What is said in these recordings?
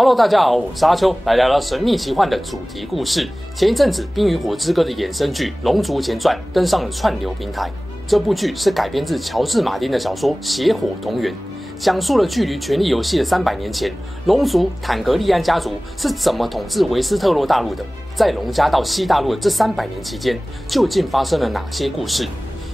Hello，大家好，我是阿秋，来聊聊神秘奇幻的主题故事。前一阵子，《冰与火之歌》的衍生剧《龙族前传》登上了串流平台。这部剧是改编自乔治·马丁的小说《血火同源》，讲述了距离《权力游戏》的三百年前，龙族坦格利安家族是怎么统治维斯特洛大陆的。在龙家到西大陆的这三百年期间，究竟发生了哪些故事？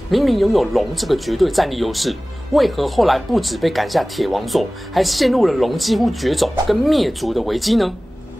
明明拥有龙这个绝对战力优势。为何后来不止被赶下铁王座，还陷入了龙几乎绝种跟灭族的危机呢？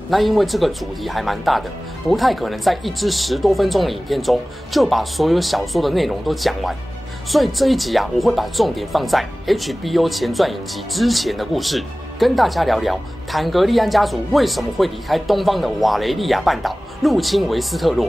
那因为这个主题还蛮大的，不太可能在一支十多分钟的影片中就把所有小说的内容都讲完。所以这一集啊，我会把重点放在 HBO 前传影集之前的故事，跟大家聊聊坦格利安家族为什么会离开东方的瓦雷利亚半岛，入侵维斯特洛，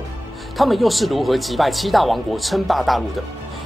他们又是如何击败七大王国，称霸大陆的。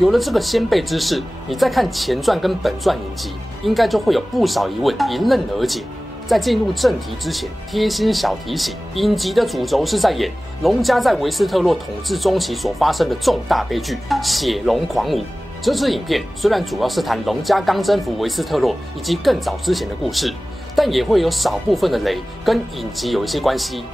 有了这个先辈知识，你再看前传跟本传影集，应该就会有不少疑问迎刃而解。在进入正题之前，贴心小提醒：影集的主轴是在演龙家在维斯特洛统治中期所发生的重大悲剧——血龙狂舞。这支影片虽然主要是谈龙家刚征服维斯特洛以及更早之前的故事，但也会有少部分的雷跟影集有一些关系。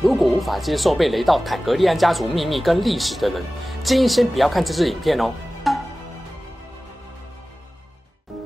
如果无法接受被雷到坦格利安家族秘密跟历史的人，建议先不要看这支影片哦。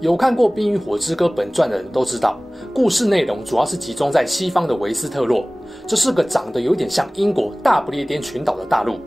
有看过《冰与火之歌》本传的人都知道，故事内容主要是集中在西方的维斯特洛，这是个长得有点像英国大不列颠群岛的大陆。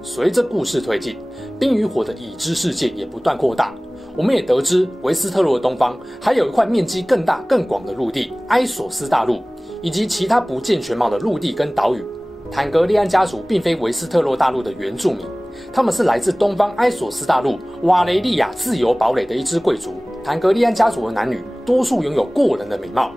随着故事推进，冰与火的已知世界也不断扩大。我们也得知，维斯特洛的东方还有一块面积更大、更广的陆地——埃索斯大陆，以及其他不见全貌的陆地跟岛屿。坦格利安家族并非维斯特洛大陆的原住民，他们是来自东方埃索斯大陆瓦雷利亚自由堡垒的一支贵族。坦格利安家族的男女多数拥有过人的美貌，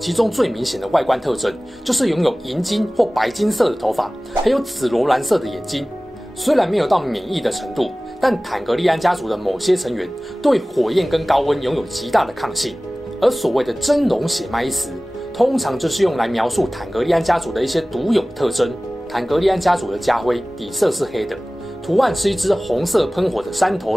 其中最明显的外观特征就是拥有银金或白金色的头发，还有紫罗兰色的眼睛。虽然没有到免疫的程度，但坦格利安家族的某些成员对火焰跟高温拥有极大的抗性。而所谓的“真龙血脉”一词，通常就是用来描述坦格利安家族的一些独有特征。坦格利安家族的家徽底色是黑的，图案是一只红色喷火的三头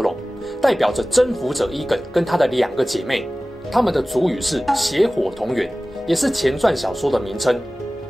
龙。代表着征服者伊耿跟他的两个姐妹，他们的族语是血火同源，也是前传小说的名称。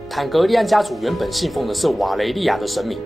坦格利安家族原本信奉的是瓦雷利亚的神明，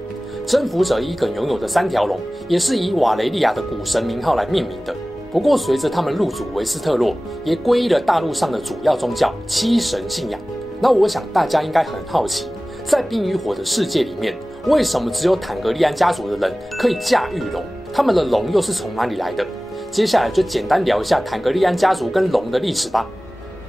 征服者伊耿拥有的三条龙也是以瓦雷利亚的古神名号来命名的。不过，随着他们入主维斯特洛，也皈依了大陆上的主要宗教七神信仰。那我想大家应该很好奇，在冰与火的世界里面，为什么只有坦格利安家族的人可以驾驭龙？他们的龙又是从哪里来的？接下来就简单聊一下坦格利安家族跟龙的历史吧。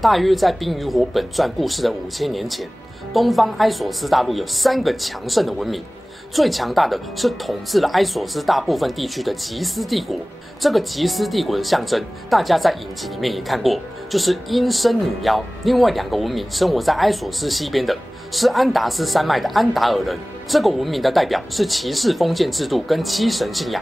大约在《冰与火》本传故事的五千年前，东方埃索斯大陆有三个强盛的文明，最强大的是统治了埃索斯大部分地区的吉斯帝国。这个吉斯帝国的象征，大家在影集里面也看过，就是阴身女妖。另外两个文明生活在埃索斯西边的，是安达斯山脉的安达尔人。这个文明的代表是骑士封建制度跟七神信仰。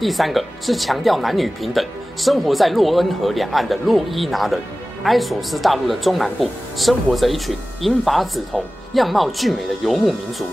第三个是强调男女平等，生活在洛恩河两岸的洛伊拿人。埃索斯大陆的中南部生活着一群银发紫瞳、样貌俊美的游牧民族，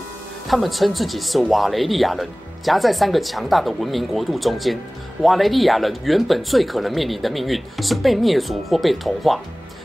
他们称自己是瓦雷利亚人。夹在三个强大的文明国度中间，瓦雷利亚人原本最可能面临的命运是被灭族或被同化。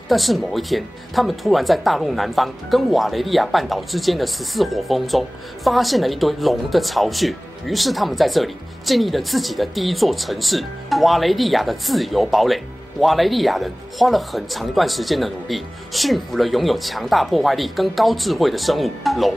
但是某一天，他们突然在大陆南方跟瓦雷利亚半岛之间的十四火峰中，发现了一堆龙的巢穴。于是他们在这里建立了自己的第一座城市——瓦雷利亚的自由堡垒。瓦雷利亚人花了很长一段时间的努力，驯服了拥有强大破坏力跟高智慧的生物龙，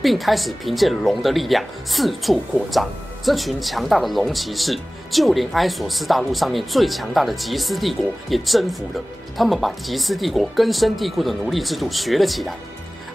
并开始凭借龙的力量四处扩张。这群强大的龙骑士，就连埃索斯大陆上面最强大的吉斯帝国也征服了。他们把吉斯帝国根深蒂固的奴隶制度学了起来。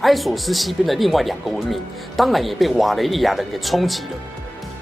埃索斯西边的另外两个文明，当然也被瓦雷利亚人给冲击了。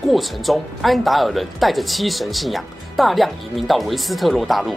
过程中，安达尔人带着七神信仰，大量移民到维斯特洛大陆。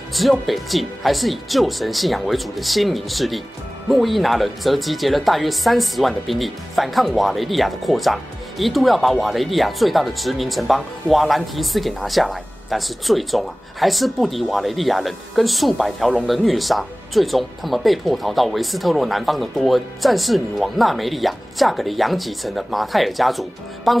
只有北境还是以旧神信仰为主的鲜明势力。洛伊拿人则集结了大约三十万的兵力，反抗瓦雷利亚的扩张，一度要把瓦雷利亚最大的殖民城邦瓦兰提斯给拿下来，但是最终啊，还是不敌瓦雷利亚人跟数百条龙的虐杀。最终，他们被迫逃到维斯特洛南方的多恩。战士女王娜梅利亚嫁给了养几城的马泰尔家族，帮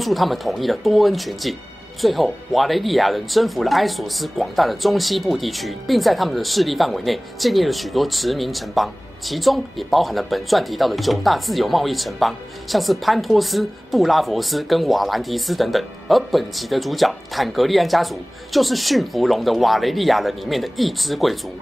助他们统一了多恩全境。最后，瓦雷利亚人征服了埃索斯广大的中西部地区，并在他们的势力范围内建立了许多殖民城邦，其中也包含了本传提到的九大自由贸易城邦，像是潘托斯、布拉佛斯跟瓦兰提斯等等。而本集的主角坦格利安家族，就是驯服龙的瓦雷利亚人里面的一支贵族。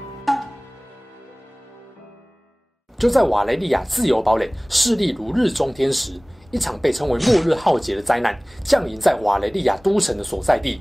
就在瓦雷利亚自由堡垒势力如日中天时，一场被称为末日浩劫的灾难降临在瓦雷利亚都城的所在地，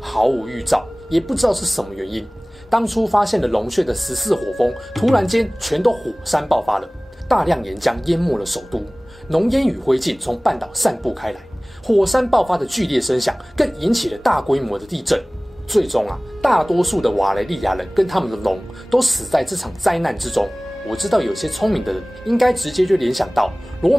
毫无预兆，也不知道是什么原因。当初发现了龙穴的十四火峰，突然间全都火山爆发了，大量岩浆淹没了首都，浓烟与灰烬从半岛散布开来，火山爆发的剧烈声响更引起了大规模的地震。最终啊，大多数的瓦雷利亚人跟他们的龙都死在这场灾难之中。我知道有些聪明的人应该直接就联想到罗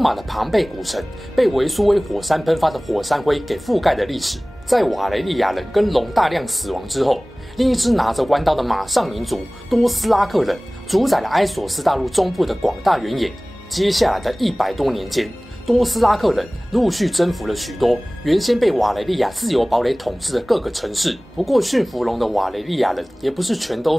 马的庞贝古城被维苏威火山喷发的火山灰给覆盖的历史。在瓦雷利亚人跟龙大量死亡之后，另一支拿着弯刀的马上民族多斯拉克人主宰了埃索斯大陆中部的广大原野。接下来的一百多年间，多斯拉克人陆续征服了许多原先被瓦雷利亚自由堡垒统治的各个城市。不过，驯服龙的瓦雷利亚人也不是全都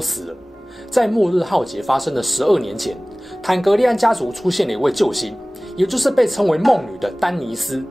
死了。在末日浩劫发生的十二年前，坦格利安家族出现了一位救星，也就是被称为梦女的丹尼斯。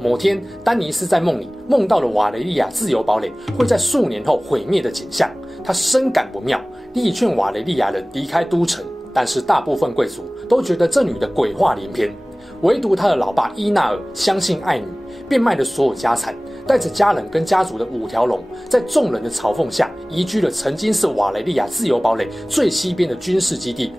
某天，丹尼斯在梦里梦到了瓦雷利亚自由堡垒会在数年后毁灭的景象，他深感不妙，力劝瓦雷利亚人离开都城。但是大部分贵族都觉得这女的鬼话连篇，唯独他的老爸伊纳尔相信爱女，变卖了所有家产。带着家人跟家族的五条龙，在众人的嘲讽下，移居了曾经是瓦雷利亚自由堡垒最西边的军事基地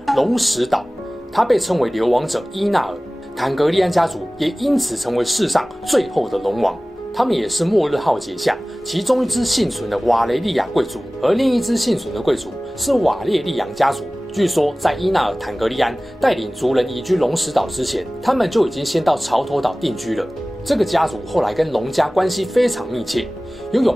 龙石岛。他被称为流亡者伊纳尔，坦格利安家族也因此成为世上最后的龙王。他们也是末日浩劫下其中一支幸存的瓦雷利亚贵族，而另一支幸存的贵族是瓦列利扬家族。据说，在伊纳尔坦格利安带领族人移居龙石岛之前，他们就已经先到潮头岛定居了。这个家族后来跟龙家关系非常密切，拥有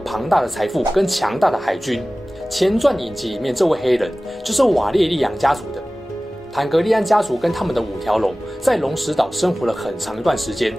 庞大的财富跟强大的海军。前传影集里面这位黑人就是瓦列利扬家族的。坦格利安家族跟他们的五条龙在龙石岛生活了很长一段时间，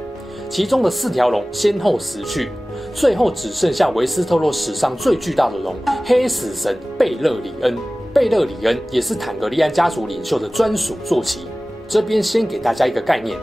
其中的四条龙先后死去，最后只剩下维斯特洛史上最巨大的龙——黑死神贝勒里恩。贝勒里恩也是坦格利安家族领袖的专属坐骑。这边先给大家一个概念。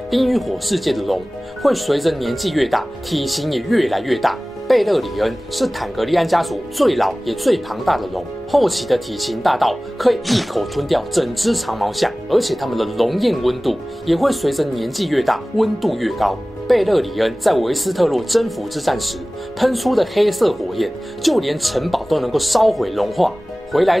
冰与火世界的龙会随着年纪越大，体型也越来越大。贝勒里恩是坦格利安家族最老也最庞大的龙，后期的体型大到可以一口吞掉整只长毛象，而且他们的龙焰温度也会随着年纪越大，温度越高。贝勒里恩在维斯特洛征服之战时喷出的黑色火焰，就连城堡都能够烧毁融化。回来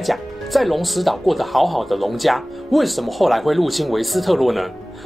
讲，在龙石岛过得好好的龙家，为什么后来会入侵维斯特洛呢？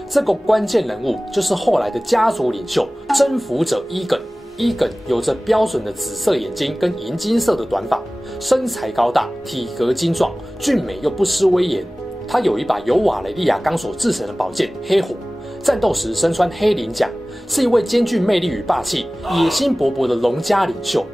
这个关键人物就是后来的家族领袖征服者伊耿。伊耿有着标准的紫色眼睛跟银金色的短发，身材高大，体格精壮，俊美又不失威严。他有一把由瓦雷利亚钢所制成的宝剑黑火，战斗时身穿黑鳞甲，是一位兼具魅力与霸气、野心勃勃的龙家领袖。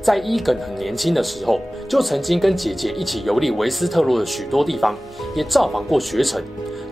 在伊耿很年轻的时候，就曾经跟姐姐一起游历维斯特洛的许多地方，也造访过学城。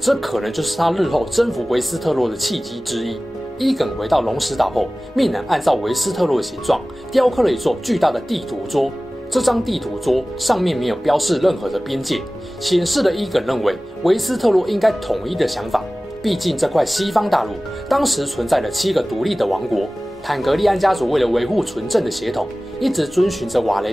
这可能就是他日后征服维斯特洛的契机之一。伊耿回到龙石岛后，命人按照维斯特洛的形状雕刻了一座巨大的地图桌。这张地图桌上面没有标示任何的边界，显示了伊耿认为维斯特洛应该统一的想法。毕竟这块西方大陆当时存在了七个独立的王国。坦格利安家族为了维护纯正的血统，一直遵循着瓦雷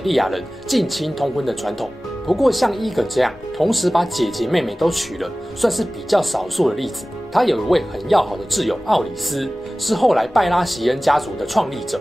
利亚人近亲通婚的传统。不过，像伊耿这样同时把姐姐妹妹都娶了，算是比较少数的例子。他有一位很要好的挚友奥里斯，是后来拜拉席恩家族的创立者。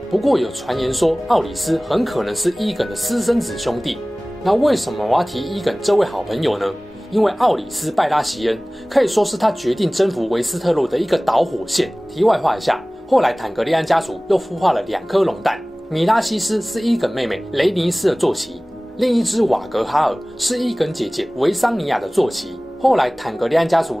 不过，有传言说奥里斯很可能是伊耿的私生子兄弟。那为什么我要提伊耿这位好朋友呢？因为奥里斯拜拉席恩可以说是他决定征服维斯特洛的一个导火线。题外话一下，后来坦格利安家族又孵化了两颗龙蛋，米拉西斯是伊耿妹妹雷尼斯的坐骑。另一只瓦格哈尔是伊耿姐姐维桑尼亚的坐骑。后来坦格利安家族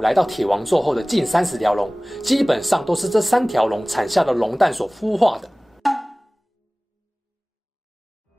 来到铁王座后的近三十条龙，基本上都是这三条龙产下的龙蛋所孵化的。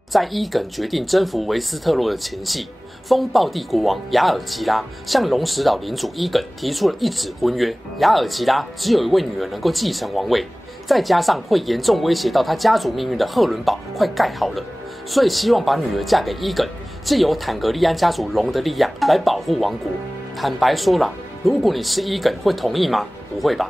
在伊耿决定征服维斯特洛的前夕，风暴帝国王雅尔吉拉向龙石岛领主伊耿提出了一纸婚约。雅尔吉拉只有一位女儿能够继承王位，再加上会严重威胁到他家族命运的赫伦堡快盖好了，所以希望把女儿嫁给伊耿，借由坦格利安家族龙的力量来保护王国。坦白说了，如果你是伊耿，会同意吗？不会吧？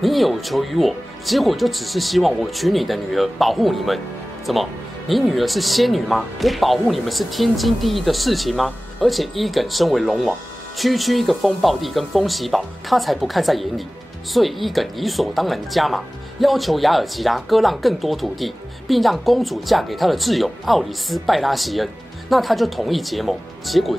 你有求于我，结果就只是希望我娶你的女儿，保护你们，怎么？你女儿是仙女吗？我保护你们是天经地义的事情吗？而且伊耿身为龙王，区区一个风暴地跟风息堡，他才不看在眼里。所以伊耿理所当然加码，要求雅尔吉拉割让更多土地，并让公主嫁给他的挚友奥里斯拜拉席恩。那他就同意结盟。结果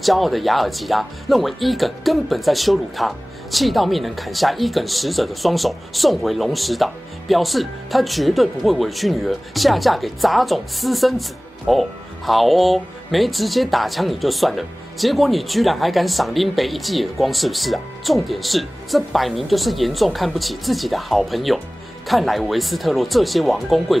骄傲的雅尔吉拉认为伊耿根本在羞辱他，气到命人砍下伊耿使者的双手，送回龙石岛。表示他绝对不会委屈女儿下嫁给杂种私生子哦，好哦，没直接打枪你就算了，结果你居然还敢赏林北一记耳光，是不是啊？重点是这摆明就是严重看不起自己的好朋友。看来维斯特洛这些王公贵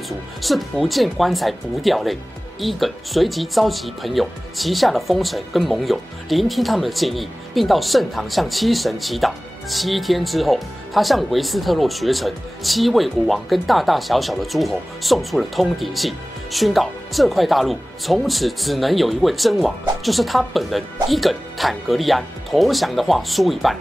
族是不见棺材不掉泪。伊耿随即召集朋友旗下的封臣跟盟友，聆听他们的建议，并到圣堂向七神祈祷。七天之后。他向维斯特洛学城七位国王跟大大小小的诸侯送出了通牒信，宣告这块大陆从此只能有一位真王，就是他本人伊耿坦格利安。投降的话输一半，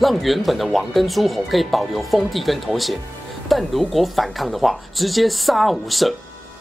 让原本的王跟诸侯可以保留封地跟头衔；但如果反抗的话，直接杀无赦。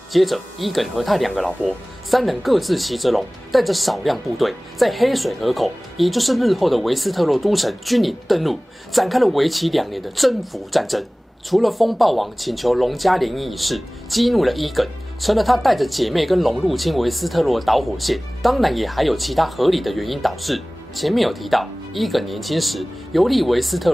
接着，伊耿和他两个老婆三人各自骑着龙，带着少量部队，在黑水河口，也就是日后的维斯特洛都城军营登陆，展开了为期两年的征服战争。除了风暴王请求龙家联姻一事激怒了伊耿，成了他带着姐妹跟龙入侵维斯特洛的导火线，当然也还有其他合理的原因导致。前面有提到，伊耿年轻时游历维斯特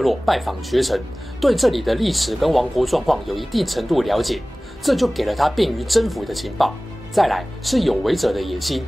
洛，拜访学城，对这里的历史跟王国状况有一定程度了解。这就给了他便于征服的情报。再来是有为者的野心，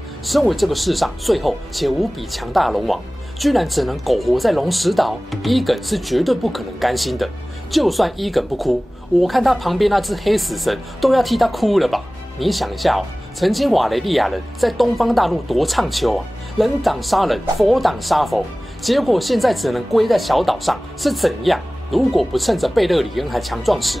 身为这个世上最后且无比强大的龙王，居然只能苟活在龙石岛，伊耿是绝对不可能甘心的。就算伊耿不哭，我看他旁边那只黑死神都要替他哭了吧？你想一下哦，曾经瓦雷利亚人在东方大陆多畅秋啊，人挡杀人，佛挡杀佛，结果现在只能归在小岛上，是怎样？如果不趁着贝勒里恩还强壮时，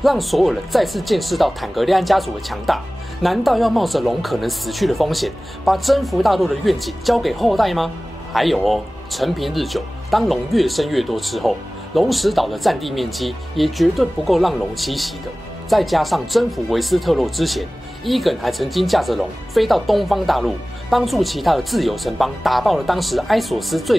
让所有人再次见识到坦格利安家族的强大，难道要冒着龙可能死去的风险，把征服大陆的愿景交给后代吗？还有哦，陈平日久，当龙越生越多之后，龙石岛的占地面积也绝对不够让龙栖息的。再加上征服维斯特洛之前，伊耿还曾经驾着龙飞到东方大陆，帮助其他的自由城邦打爆了当时埃索斯最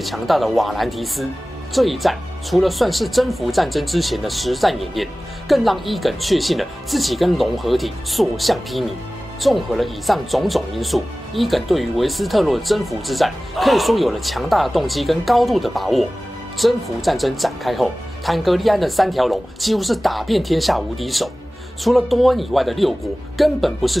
强大的瓦兰提斯。这一战除了算是征服战争之前的实战演练，更让伊耿确信了自己跟龙合体所向披靡。综合了以上种种因素，伊耿对于维斯特洛的征服之战可以说有了强大的动机跟高度的把握。征服战争展开后，坦格利安的三条龙几乎是打遍天下无敌手，除了多恩以外的六国根本不是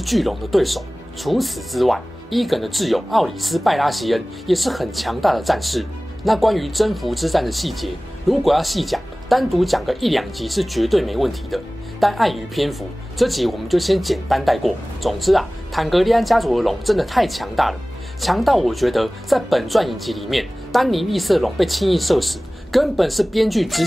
巨龙的对手。除此之外，伊耿的挚友奥里斯拜拉席恩也是很强大的战士。那关于征服之战的细节，如果要细讲，单独讲个一两集是绝对没问题的。但碍于篇幅，这集我们就先简单带过。总之啊，坦格利安家族的龙真的太强大了，强到我觉得在本传影集里面，丹尼利瑟龙被轻易射死，根本是编剧直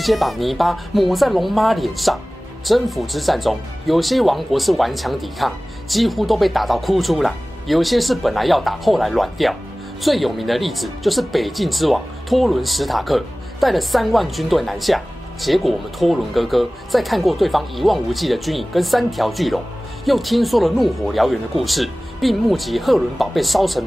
接把泥巴抹在龙妈脸上。征服之战中，有些王国是顽强抵抗，几乎都被打到哭出来；有些是本来要打，后来软掉。最有名的例子就是北境之王托伦史塔克带了三万军队南下，结果我们托伦哥哥在看过对方一望无际的军营跟三条巨龙，又听说了怒火燎原的故事，并目击赫伦堡被烧成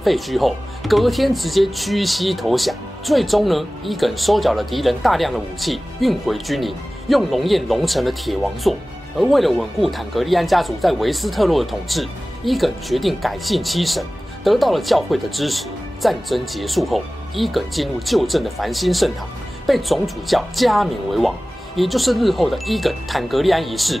废墟后，隔天直接屈膝投降。最终呢，伊耿收缴了敌人大量的武器，运回军营，用龙焰龙成了铁王座。而为了稳固坦格利安家族在维斯特洛的统治，伊耿决定改信七神，得到了教会的支持。战争结束后，伊耿进入旧镇的繁星圣堂，被总主教加冕为王，也就是日后的伊耿坦格利安一世。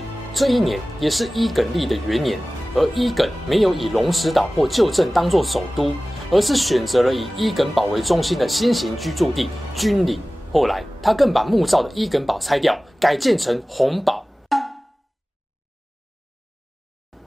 这一年也是伊耿立的元年，而伊耿没有以龙石岛或旧镇当作首都，而是选择了以伊耿堡为中心的新型居住地君临。后来，他更把木造的伊耿堡拆掉，改建成红堡。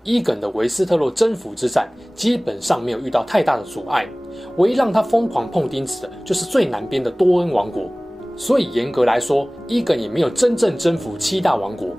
伊耿的维斯特洛征服之战基本上没有遇到太大的阻碍，唯一让他疯狂碰钉子的就是最南边的多恩王国。所以严格来说，伊耿也没有真正征服七大王国，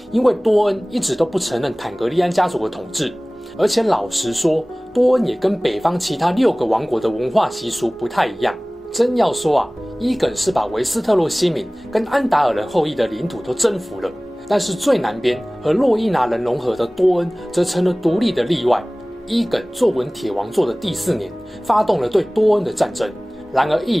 因为多恩一直都不承认坦格利安家族的统治。而且老实说，多恩也跟北方其他六个王国的文化习俗不太一样。真要说啊，伊耿是把维斯特洛西民跟安达尔人后裔的领土都征服了。但是最南边和洛伊拿人融合的多恩则成了独立的例外。伊耿坐稳铁王座的第四年，发动了对多恩的战争。然而一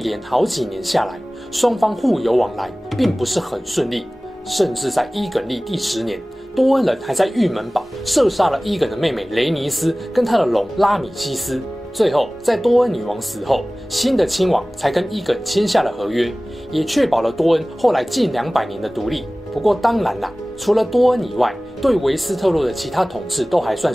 连好几年下来，双方互有往来，并不是很顺利。甚至在伊耿历第十年，多恩人还在玉门堡射杀了伊耿的妹妹雷尼斯跟他的龙拉米西斯。最后，在多恩女王死后，新的亲王才跟伊耿签下了合约，也确保了多恩后来近两百年的独立。不过当然啦，除了多恩以外，对维斯特洛的其他统治都还算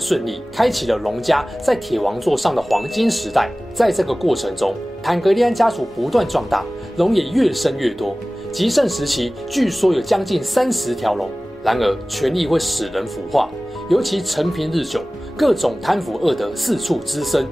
顺利，开启了龙家在铁王座上的黄金时代。在这个过程中，坦格利安家族不断壮大，龙也越生越多。极盛时期，据说有将近三十条龙。然而，权力会使人腐化，尤其承平日久，各种贪腐恶德四处滋生，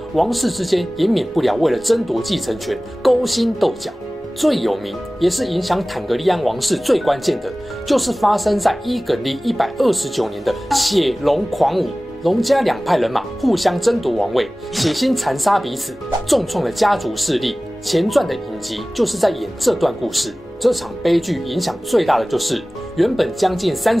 王室之间也免不了为了争夺继承权勾心斗角。最有名也是影响坦格利安王室最关键的，就是发生在伊耿历一百二十九年的血龙狂舞。龙家两派人马互相争夺王位，血腥残杀彼此，重创了家族势力。前传的影集就是在演这段故事。这场悲剧影响最大的就是，原本将近三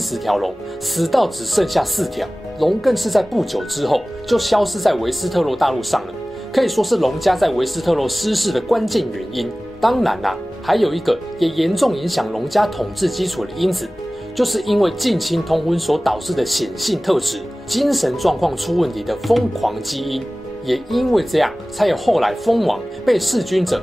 十条龙，死到只剩下四条。龙更是在不久之后就消失在维斯特洛大陆上了，可以说是龙家在维斯特洛失势的关键原因。当然啦、还有一个也严重影响龙家统治基础的因子，就是因为近亲通婚所导致的显性特质，精神状况出问题的疯狂基因。也因为这样，才有后来蜂王被弑君者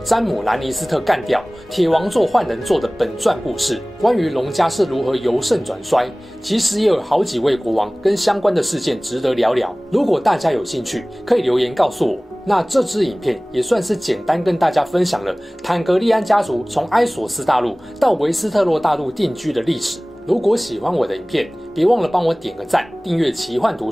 詹姆兰尼斯特干掉，铁王座换人做的本传故事。关于龙家是如何由盛转衰，其实也有好几位国王跟相关的事件值得聊聊。如果大家有兴趣，可以留言告诉我。那这支影片也算是简单跟大家分享了坦格利安家族从埃索斯大陆到维斯特洛大陆定居的历史。如果喜欢我的影片，别忘了帮我点个赞，订阅奇幻图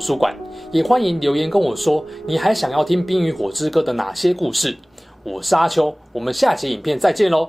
书馆，也欢迎留言跟我说你还想要听《冰与火之歌》的哪些故事。我是阿秋，我们下期影片再见喽。